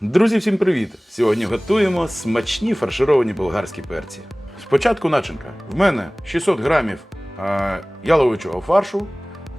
Друзі, всім привіт! Сьогодні готуємо смачні фаршировані болгарські перці. Спочатку начинка. В мене 600 грамів е, яловичого фаршу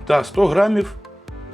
та 100 грамів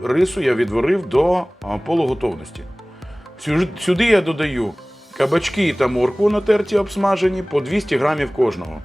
рису я відварив до полуготовності. Сюди я додаю кабачки та моркву натерті обсмажені по 200 грамів кожного.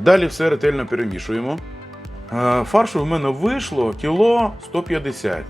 Далі все ретельно перемішуємо. Фаршу в мене вийшло кіло 150.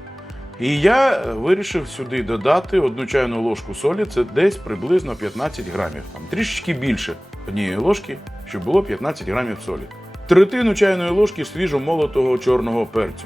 І я е, вирішив сюди додати одну чайну ложку солі, це десь приблизно 15 грамів. Там трішечки більше однієї ложки, щоб було 15 грамів солі. Третину чайної ложки свіжо молотого чорного перцю.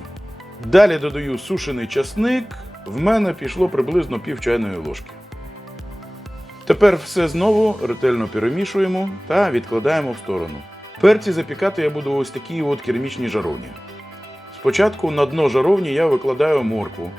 Далі додаю сушений часник. В мене пішло приблизно пів чайної ложки. Тепер все знову ретельно перемішуємо та відкладаємо в сторону. Перці запікати я буду ось такі от керамічні жаровні. Спочатку на дно жаровні я викладаю моркву.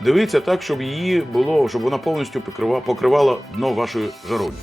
Дивіться так, щоб її було, щоб вона повністю покривала дно вашої жаровні.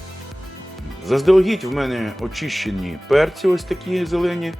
Заздалегідь в мене очищені перці, ось такі зелені.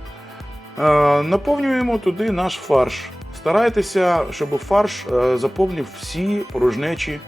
Е, наповнюємо туди наш фарш. Старайтеся, щоб фарш е, заповнив всі порожнечі е,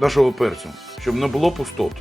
нашого перцю, щоб не було пустот.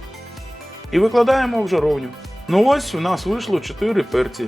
І викладаємо в жаровню. Ну ось у нас вийшло 4 перці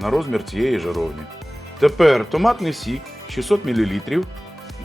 на розмір цієї жаровні. Тепер томатний сік 600 мл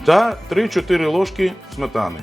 та 3-4 ложки сметани.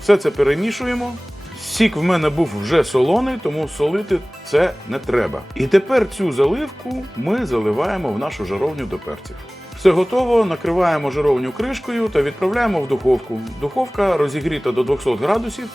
Все це перемішуємо. Сік в мене був вже солоний, тому солити це не треба. І тепер цю заливку ми заливаємо в нашу жаровню до перців. Все готово, накриваємо жаровню кришкою та відправляємо в духовку. Духовка розігріта до 200 градусів.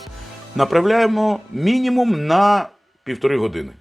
Направляємо мінімум на півтори години.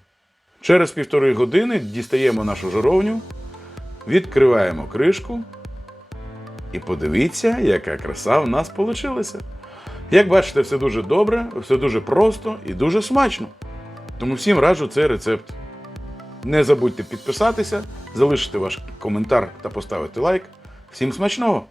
Через півтори години дістаємо нашу жаровню, відкриваємо кришку. І подивіться, яка краса в нас вийшла. Як бачите, все дуже добре, все дуже просто і дуже смачно. Тому всім раджу цей рецепт. Не забудьте підписатися, залишити ваш коментар та поставити лайк. Всім смачного!